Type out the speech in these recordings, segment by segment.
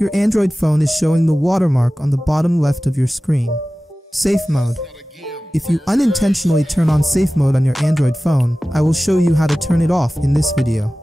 Your Android phone is showing the watermark on the bottom left of your screen. Safe mode. If you unintentionally turn on safe mode on your Android phone, I will show you how to turn it off in this video.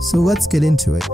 So let's get into it.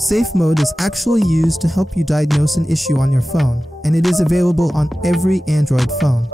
Safe mode is actually used to help you diagnose an issue on your phone, and it is available on every Android phone.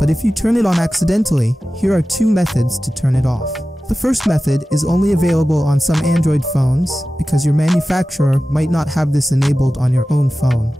But if you turn it on accidentally, here are two methods to turn it off. The first method is only available on some Android phones because your manufacturer might not have this enabled on your own phone.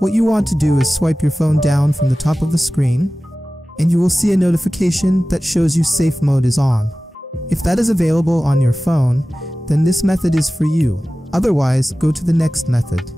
What you want to do is swipe your phone down from the top of the screen, and you will see a notification that shows you safe mode is on. If that is available on your phone, then this method is for you. Otherwise, go to the next method.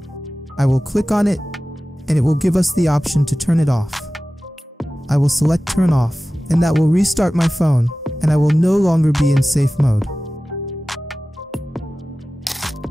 I will click on it, and it will give us the option to turn it off. I will select turn off, and that will restart my phone, and I will no longer be in safe mode.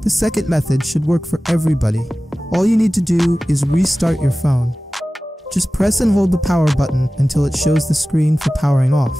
The second method should work for everybody. All you need to do is restart your phone. Just press and hold the power button until it shows the screen for powering off.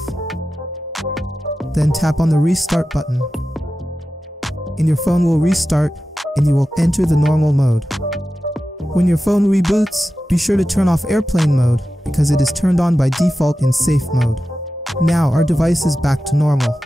Then tap on the restart button. And your phone will restart and you will enter the normal mode. When your phone reboots, be sure to turn off airplane mode because it is turned on by default in safe mode. Now our device is back to normal.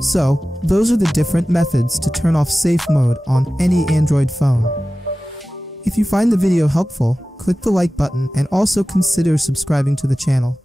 So, those are the different methods to turn off safe mode on any Android phone. If you find the video helpful, click the like button and also consider subscribing to the channel.